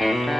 And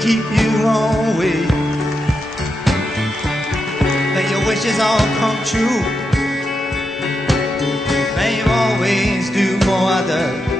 keep you always. May your wishes all come true. May you always do for others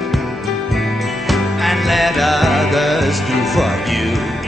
let others do for you.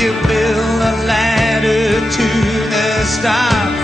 You build a ladder to the stars.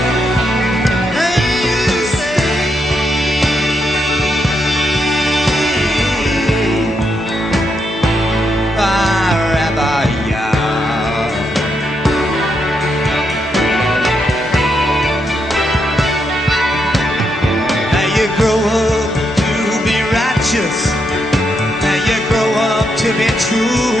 Be true.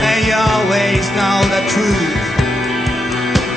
May you always know the truth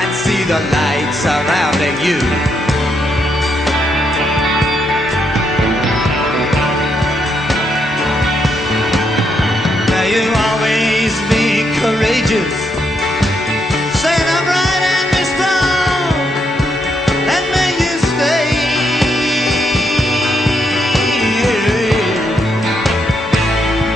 and see the light surrounding you.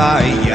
Young.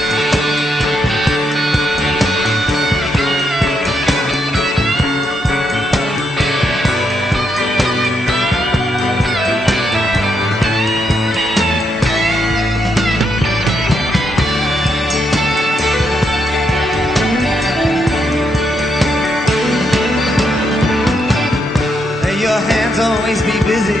Hands always be busy.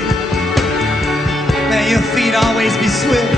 May your feet always be swift.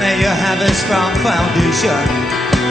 May you have a strong foundation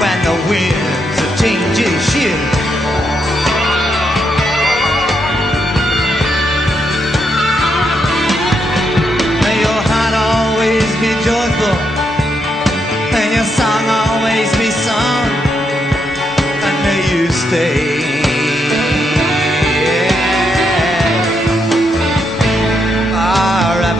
when the winds of change shift.